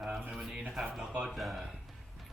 ครับในวันนี้นะครับเราก็จะ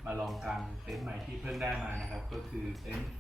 มาลองการเต็นท์ใหม่ที่เพิ่งได้มานะครับ ก็คือเต็นท์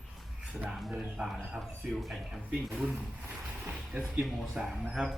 สนามเดินป่านะครับฟิลแอนด์แคมปิ้งรุ่น Eskimo 3นะครับ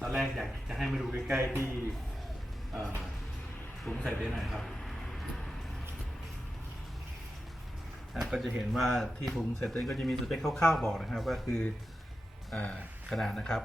ตอนแรกอยากจะให้มาดูใกล้ๆที่ถุงใส่เต็นท์หน่อยครับก็จะเห็นว่าที่ถุงใส่เต็นท์ก็จะมีสเปคคร่าวๆบอกนะครับ ก็คืออขนาดนะครับ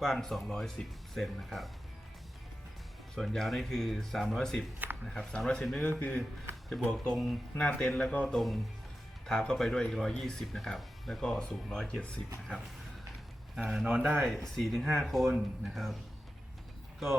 กว้าง 210 เซนนะครับ ส่วนยาวนี่คือ 310 นะครับ 310 นี่ก็คือจะบวกตรงหน้าเต็นท์แล้วก็ตรงท้าเข้าไปด้วยอีก 120 นะครับ แล้วก็สูง 170 นะครับอนอนได้ 4-5 คนนะครับ ก็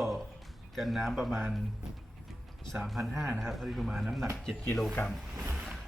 กันน้ำประมาณ 3,500 นะครับเท่าที่ประมาณน้ำหนัก 7 กิโลกรัม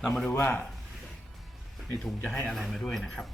เรามาดูว่าในถุงจะให้อะไรมาด้วยนะครับ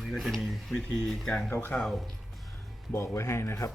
นนี้ก็จะมีวิธีการคร่าวๆ บอกไว้ให้นะครับ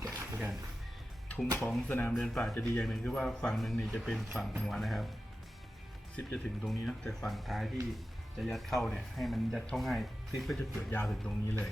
แกะด้วยกันทุงของสนามเดินป่าจะดีอย่างหนึ่งคือว่าฝั่งหนึ่งนี่จะเป็นฝั่งหัวนะครับซิปจะถึงตรงนี้นะแต่ฝั่งท้ายที่จะยัดเข้าเนี่ยให้มันยัดเข้าง่ายซิปก็จะเปิดยาวถึงตรงนี้เลย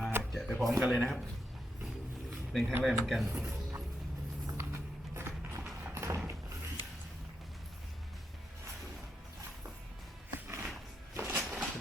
มาแกะไปพร้อมกันเลยนะครับเป็นครั้งแรกเหมือนกัน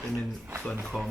จะเป็นในส่วนของ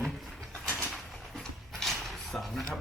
เสานะครับ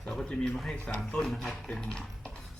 เสาก็จะมีมาให้สามต้นนะครับ เป็น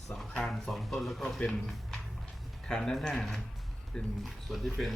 เสาคานสองต้นแล้วก็เป็นคานด้านหน้านะเป็นส่วนที่เป็น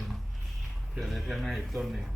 เผื่ออะไรข้างหน้าอีกต้นหนึ่ง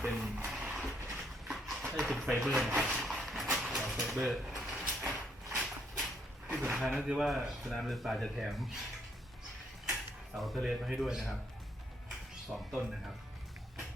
เป็นได้เป็นไฟเบอร์นะครับไฟเบอร์ ที่สำคัญก็คือว่าสนามเดินป่าจะแถมเสาเทเลสมาให้ด้วยนะครับสองต้นนะครับ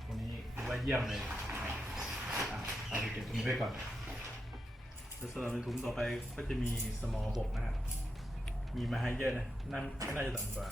ตรงนี้ถือว่าเยี่ยมเลยอะเอาไปเก็บตรงนี้ไว้ก่อนแล้วสำหรับในถุงต่อไปก็จะมีสมอบกนะครับมีมาให้เยอะนะนั่นไม่น่าจะต่ำกว่า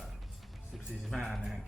14 15นนะฮะ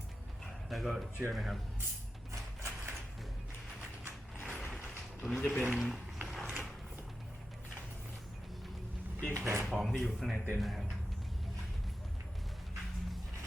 แล้วก็เชือกนะครับ ตัวนี้จะเป็น ที่แขวนของที่อยู่ข้างในเต็นท์นะครับ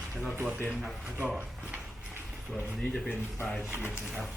แล้วก็ตัวเต็นท์ครับ แล้วก็ ส่วนนี้จะเป็นปลายชีสนะครับ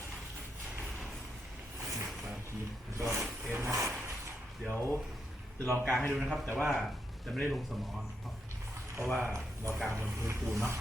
ปลายชีสแล้วก็เอ็นนะเดี๋ยวจะลองกางให้ดูนะครับ แต่ว่าจะไม่ได้ลงสมอเพราะว่าเรากางบนพื้นปูนเนาะ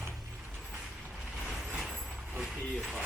โอเคขอ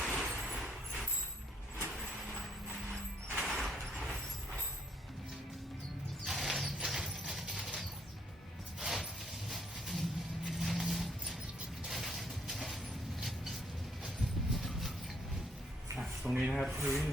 ตรงนี้นะครับพื้น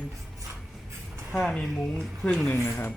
ถ้ามีมุ้งครึ่งหนึ่งนะครับ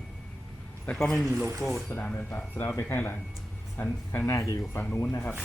แล้วก็ไม่มีโลโก้สนามเดินป่าแสดงว่าเป็นข้างหลังอันข้างหน้าจะอยู่ฝั่งนู้นนะครับ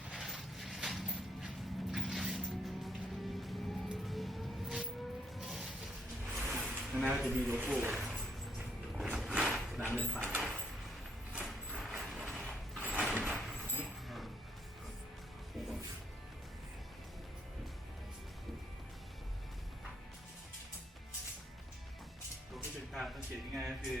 เป็นกางเกตง่ายๆก็คือ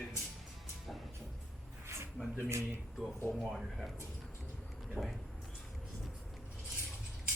มันจะมีตัวโค้งงออยู่นะครับ เห็นไหม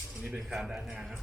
ตรงนี้เป็นคานด้านหน้านะ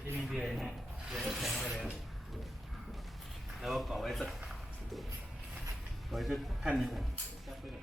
ไม่มีเบียร์นะฮะเบียร์ก็แทงไปแล้วแล้วก็เกาะไว้สักเกาะไว้สักขั้นหนึงครับจับไปเลย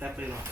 แตบ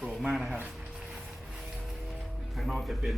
โปร่งมากนะครับ ข้างนอกจะเป็น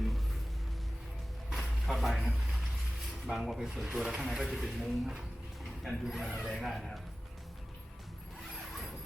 ผ้าใบนะบางกว่าเป็นส่วนตัวแล้วข้างในก็จะเป็นมุ้งนะกันยุงกันแรงได้นะครับ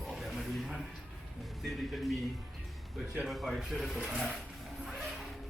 ออกแบบมาดีมากซีรีจะมีตัวเชือกไว้คอยเช่วยกระตุกนะครับ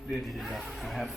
เลื่อนดีๆครับนะครับ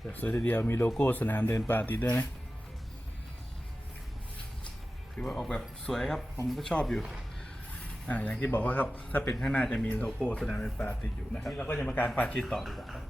แบบสวยทีเดียวมีโลโก้สนามเดินป่าติดด้วยนะถือว่าออกแบบสวยครับ ผมก็ชอบอยู่ อ่าอย่างที่บอกว่าครับถ้าเป็นข้างหน้าจะมีโลโก้สนามไฟฟ้าติดอยู่นะครับนี่เราก็จะมาการปาชีตต่อดีกว่าครับ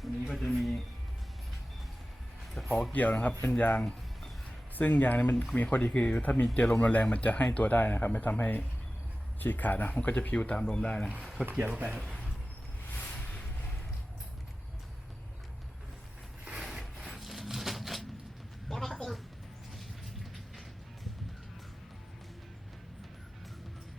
อันนี้ก็จะมี ขอเกี่ยวนะครับ เป็นยาง ซึ่งยางนี้มันมีข้อดีคือ ถ้ามีเจอลมแรงมันจะให้ตัวได้นะครับ ไม่ทำให้ฉีกขาดนะ มันก็จะพิวตามลมได้นะทดเกี่ยวเข้าไปครับ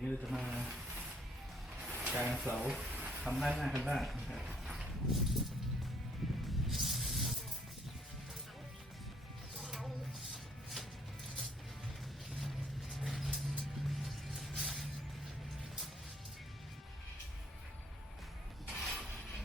นี่เราจะมาการเสาทำด้านหน้ากันบ้างนะครับ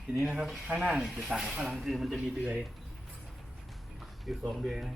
ทีนี้นะครับข้างหน้าเนี่ยจะต่างกับข้างหลังคือมันจะมีเดือยอยู่สองเดือยนะ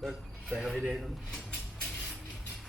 ก็ใส่ไว้เดือยนั้น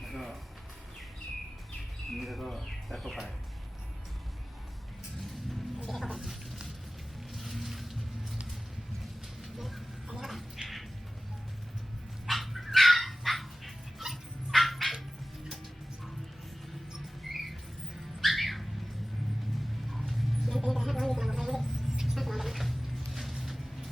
แล้วก็ นี่แล้วก็แตะเข้าไป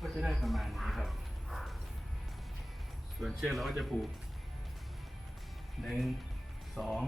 ก็จะได้ประมาณนี้ครับ ส่วนเชือกเราก็จะผูกหนึ่งสอง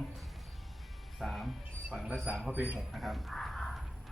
สามฝั่งละสามเข้าเป็นหกนะครับ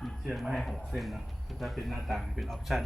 มีเชือกมาให้หกเส้นนะถ้าเป็นหน้าต่างเป็นออปชั่น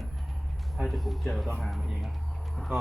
ถ้าจะผูกเชือกเราต้องหามาเองนะแล้วก็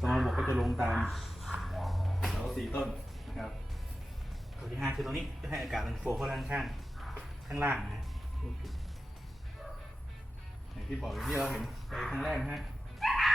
สมอลบุกก็จะลงตามเสาสี่ต้นนะครับตัวที่ห้าคือตรงนี้จะให้อากาศมันโฟล์เข้าด้านข้างข้างล่างนะอย่างที่บอกอย่างที่เราเห็นไปครั้งแรกฮะ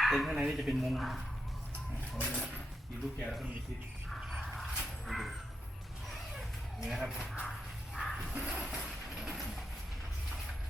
เต็นท์ข้างในนี่จะเป็นมุมมีลูกแก้วแล้วก็มีซิป นี่นะครับ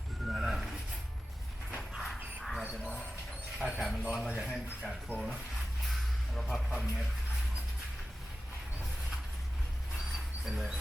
ขึ้นมาได้เราจะว่าถ้าอากาศมันร้อนเราอยากให้อากาศโฟนะแล้วก็พับพับอย่างเงี้ยเป็นเลย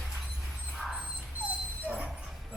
ก็ไป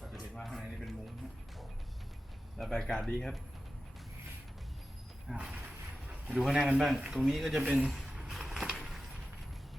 ก็จะเห็นว่าข้างในนี่เป็นมุ้งนะ ระบายากาศดีครับไปดูข้างหน้ากันบ้าง ตรงนี้ก็จะเป็น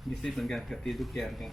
มีซิปเหมือนกันกับตีทุกแกนเหมือนกัน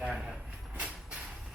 ได้ครับ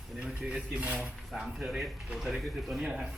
ตัวนี้มันคือเอสกิโมสามเทอร์เรสตัวเทอร์เรสก็คือตัวนี้แหละฮะ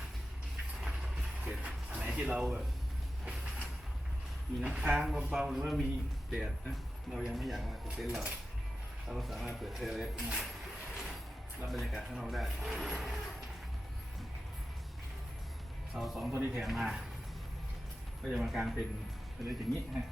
เกิดอันไหนที่เราแบบมีน้ำค้างเบาๆหรือว่ามีแดดนะ เรายังไม่อยากมาเต็นท์เราเราก็สามารถเปิดเทอร์เลสมารับบรรยากาศข้างนอกได้เสาสองตัวที่แถมมา ก็จะมากางเป็นเป็นอย่างนี้ฮะ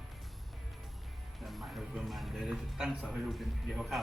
แต่มาโดยประมาณเดี๋ยวเราจะตั้งเสาให้ดูเป็นเดียวเข้า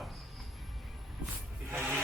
ๆที่ใช้นี้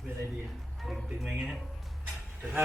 เป็นอะไรดีอะตึงตึงไหมเงี้ยแต่ถ้า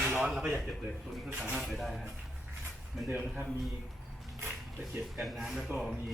มีร้อนเราก็อยากจะเปิดตัวนี้ก็สามารถเปิดได้นะครับเหมือนเดิมนะครับมีตะเกียบกันน้ำแล้วก็มี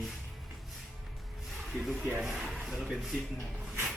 ตีลูกแกนแล้วก็เป็นซิปนะครับ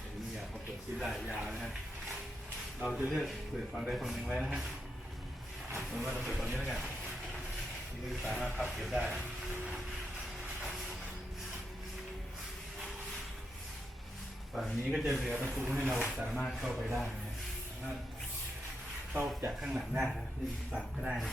เห็นอยากพอเปิดซิปได้ยาวนะครับเราจะเลือกเปิดฝั่งใดฝั่งหนึ่งไว้นะฮะสมมติว่าเราเปิดตรงนี้แล้วกันนี่ก็สามารถพับเก็บได้ฝั่งนี้ก็จะเหลือประตูให้เราสามารถเข้าไปได้นะสามารถเข้าจากข้างหลังได้นะนี่ฝั่งก็ได้นะ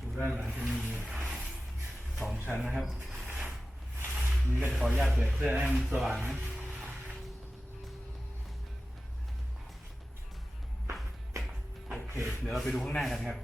ดูด้านหลังจะมีสองชั้นนะครับ นี่ก็จะขออนุญาตเปิดเพื่อให้มันสว่างนะโอเค เดี๋ยวเราไปดูข้างหน้ากันครับ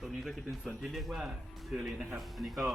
ตรงนี้ก็จะเป็นส่วนที่เรียกว่าเทอร์เลนนะครับ อันนี้ก็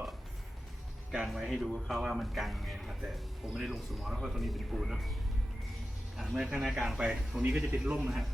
กางไว้ให้ดูเขาว่ามันกางยังไงนะครับแต่ผมไม่ได้ลงสมองแล้วเพราะตรงนี้เป็นปูนเนาะ เมื่อข้างหน้ากางไป ตรงนี้ก็จะเป็นร่มนะครับ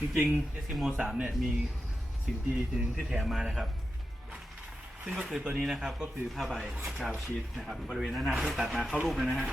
จริงๆเอสกิโมสามเนี่ยมีสิ่งดีสิ่งหนึ่งที่แถมมานะครับ ซึ่งก็คือตัวนี้นะครับก็คือผ้าใบกาวชีทนะครับบริเวณหน้าหน้าที่ตัดมาเข้ารูปเลยนะฮะ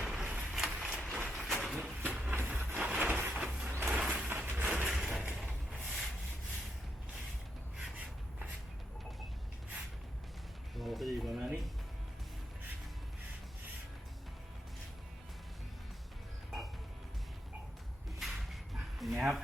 อย่างเงี้ยครับ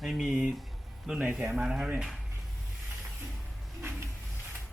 ไม่มีรุ่นไหนแถมมานะครับเนี่ย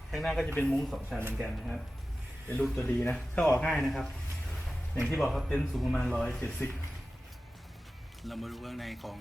ข้างหน้าก็จะเป็นมุ้งสองชั้นเหมือนกันนะครับ เป็นรูปตัวดีนะเข้าออกง่ายนะครับ อย่างที่บอกครับเต็นท์สูงประมาณร้อยเจ็ดสิบเรามาดูข้างในของ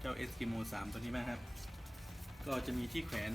เจ้าเอสกิโมสามตัวนี้บ้างครับ ก็จะมีที่แขวน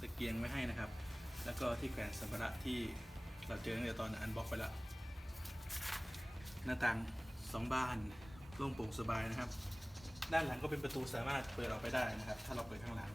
ตะเกียงไว้ให้นะครับ แล้วก็ที่แขวนสัมภาระที่เราเจอตั้งแต่ตอนอันบ็อกไปแล้วหน้าต่างสองบาน โล่งโปร่งสบายนะครับ ด้านหลังก็เป็นประตูสามารถเปิดออกไปได้นะครับ ถ้าเราเปิดข้างหลัง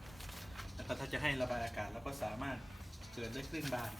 แล้วก็ถ้าจะให้ระบายอากาศเราก็สามารถเปิดได้ครึ่งบาน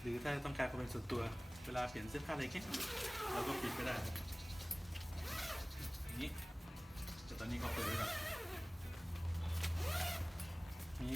หรือถ้าต้องการความเป็นส่วนตัว เวลาเปลี่ยนเสื้อผ้าอะไรเงี้ยเราก็ปิดก็ได้นี้แต่ตอนนี้ก็เปิดไว้ก่อนมี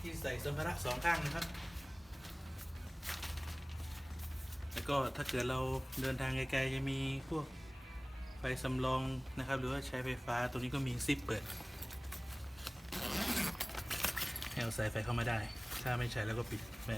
ที่ใส่สัมภาระสองข้างนะครับ แล้วก็ถ้าเกิดเราเดินทางไกลๆจะมีพวก ไฟสำรองนะครับ หรือว่าใช้ไฟฟ้าตัวนี้ก็มีซิปเปิดให้เอาสายไฟเข้ามาได้ ถ้าไม่ใช้แล้วก็ปิดไป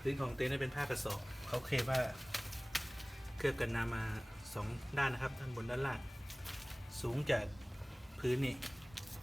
พื้นของเต็นท์เป็นผ้ากระสอบเขาเคลมว่าเคลือบกันน้ำมาสองด้านนะครับด้านบนด้านล่างสูงจากพื้นนี่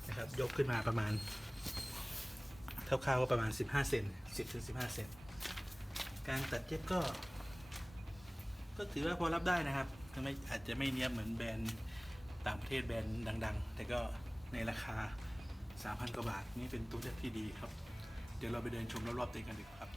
นะครับ ยกขึ้นมาประมาณคร่าวๆก็ประมาณ 15 เซน10ถึง15 เซนการตัดเย็บก็ ก็ถือว่าพอรับได้นะครับ ไม่อาจจะไม่เนียบเหมือนแบรนด์ต่างประเทศแบรนด์ดัง ๆ แต่ก็ในราคา 3,000 กว่าบาทนี่เป็นตัวเลือกที่ดีครับ เดี๋ยวเราไปเดินชมรอบๆเต็นท์กันดีกว่าครับ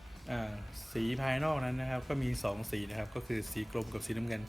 สีภายนอกนั้นนะครับ ก็มี 2 สีนะครับ ก็คือสีกลมกับสีน้ำเงิน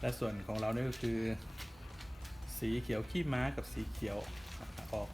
และส่วนของเราเนี่ยก็คือ สีเขียวขี้ม้ากับสีเขียวออก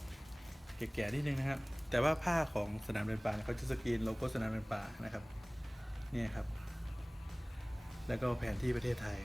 แก่ๆนิดนึงนะครับ แต่ว่าผ้าของสนามเดินป่าเเขาจะสกรีนโลโก้สนามเดินป่านะครับ เนี่ยครับ แล้วก็แผนที่ประเทศไทย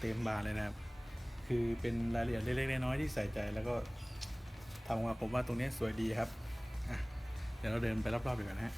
เต็มบานเลยนะครับ คือเป็นรายละเอียดเล็กๆน้อยๆที่ใส่ใจแล้วก็ทำออกมาผมว่าตรงนี้สวยดีครับอะเดี๋ยวเราเดินไปรอบๆดีกว่านะฮะ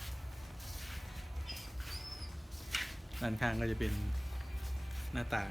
ด้านข้างก็จะเป็นหน้าต่าง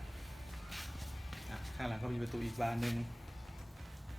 ข้างหลังก็มีประตูอีกบานหนึ่ง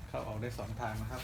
เข้าออกได้สองทางนะครับ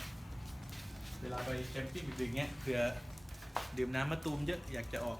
เวลาไปแคมปิ้งดึกๆเงี้ยเผื่อดื่มน้ำมะตูมเยอะอยากจะออก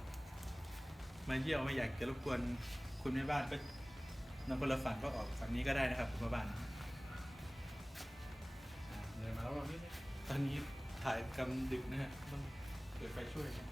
มาเยี่ยวไม่อยากจะรบกวนคุณแม่บ้านก็ นอนคนละฝั่งก็ออกฝั่งนี้ก็ได้นะครับคุณแม่บ้านอ่าเดินมาแล้วเรานี่ตอนนี้ถ่ายกำดึกนะฮะต้องเปิดไฟช่วยนะ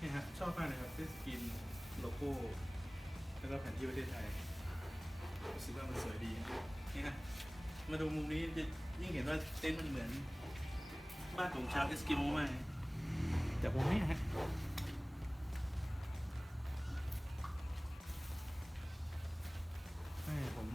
นี่ฮะชอบมากเลยครับที่สกินโลโก้แล้วก็แผนที่ประเทศไทยรู้สึกว่ามันสวยดีนี่ฮะมาดูมุมนี้จะยิ่งเห็นว่าเต็นท์มันเหมือน บ้านของชาวเอสกิโมมากจากมุมนี้นะฮะ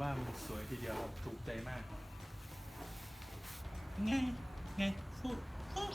ว่ามันสวยทีเดียวครับถูกใจมากไงไงพูดพูด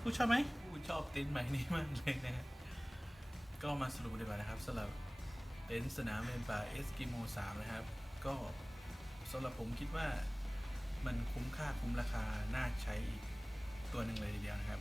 พูดชอบไหมพูดชอบเต็นท์ใหม่นี้มากเลยนะฮะก็มาสรุปดีกว่านะครับสำหรับเต็นท์สนามเล่นป่าเอสกิโมสามนะครับ ก็สำหรับผมคิดว่ามันคุ้มค่าคุ้มราคาน่าใช้อีกตัวหนึ่งเลยทีเดียวนะครับ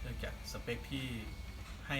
เนื่องจากสเปคที่ให้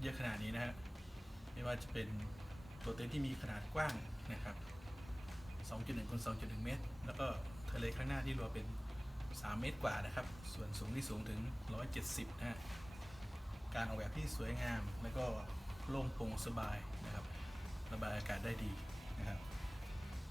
เยอะขนาดนี้นะฮะไม่ว่าจะเป็นตัวเต็นท์ที่มีขนาดกว้าง นะครับ 2.1คูณ2.1 เมตร แล้วก็ทะเลข้างหน้าที่รัวเป็น 3 เมตรกว่านะครับ ส่วนสูงที่สูงถึง 170 นะฮะ การออกแบบที่สวยงาม แล้วก็โล่งโปร่งสบายนะครับ ระบายอากาศได้ดีนะครับ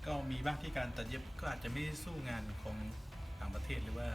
ก็มีบ้างที่การตัดเย็บก็อาจจะไม่สู้งานของต่างประเทศหรือว่า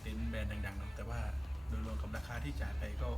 เต็นแบรนด์ดังๆหรอกแต่ว่าโดยรวมกับราคาที่จ่ายไปก็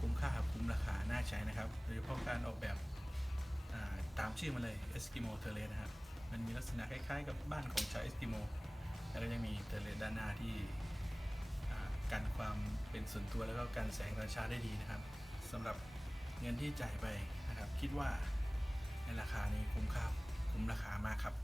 คุ้มค่าคุ้มราคาน่าใช้นะครับ โดยเฉพาะการออกแบบ ตามชื่อมันเลยเอสกิโมเทเลนะครับ มันมีลักษณะคล้ายๆ กับบ้านของชาวเอสกิโม แล้วก็ยังมีเทเลด้านหน้าที่กันความเป็นส่วนตัวแล้วก็กันแสงราชาได้ดีนะครับสำหรับเงินที่จ่ายไปนะครับ คิดว่าในราคานี้คุ้มค่าคุ้มราคามากครับ